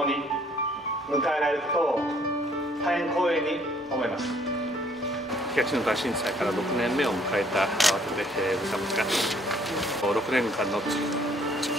迎えられることを大変光栄に思います。東日本大震災から6年目を迎えたわけでございますが6年間の月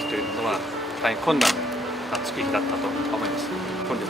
というのは大変困難な月日だったと思います。本日、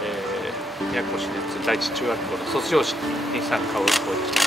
えー、宮古市立第一中学校の卒業式に参加をいたしました。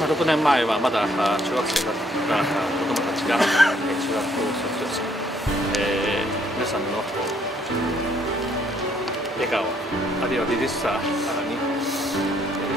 まあ、6年前はまだ中学生だった子どもたちが中学校を卒業し、えー、皆さんの笑顔あるいはリリースさに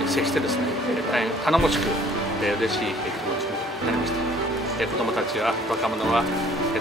接してですね大変頼もしく嬉しい気持ちになりました子どもたちは若者は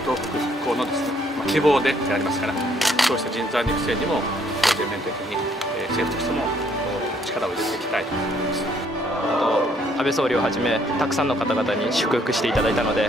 東北復興のですね、まあ、希望でありますからそうした人材育成にも全面的に政府としても力を入れていきたいと思います。安倍総理をはじめたくさんの方々に祝福していただいたので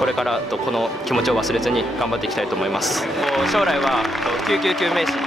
これからとこの気持ちを忘れずに頑張っていきたいと思います。将来は救急救命士に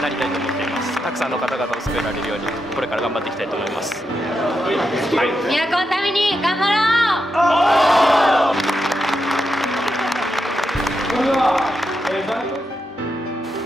なりたいと思っています。たくさんの方々を救えられるようにこれから頑張っていきたいと思います、はい、都のために頑張ろ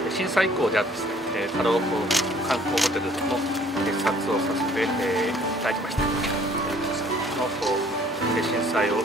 う。震災以降ではですね太郎観光ホテルの視察をさせていただきましたの震災を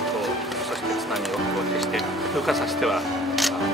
そして津波を決して風化させては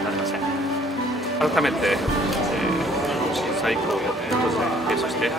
なりません。改めて、えー最高を、えー、当時えそして、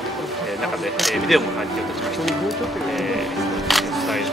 えー、中で、えー、ビデオも配信いたしまして、えー、震災そ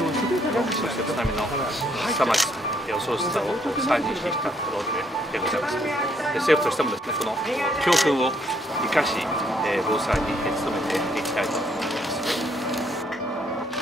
して津波の凄まじさ恐ろしさを再認識したところでございます。で政府としてもですねこの教訓を生かし、えー、防災に努めていきたいと思います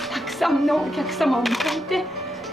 たくさんのお客様を迎えて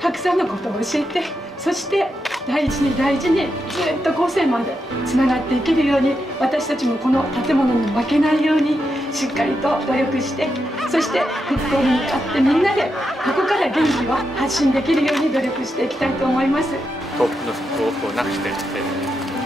たくさんのことを教えてそして大事に大事にずっと後世までつながっていけるように私たちもこの建物に負けないようにしっかりと努力してそして復興に向かってみんなでここから元気を発信できるように努力していきたいと思います。東北の復興をなくして、え、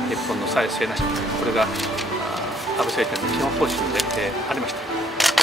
日本の再生なしこれが安倍政権の基本方針で、ありました、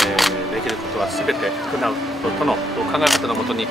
えー、できることは全て行うとの考え方のもとに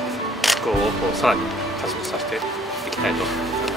復興をさらに加速させていきたいと。思います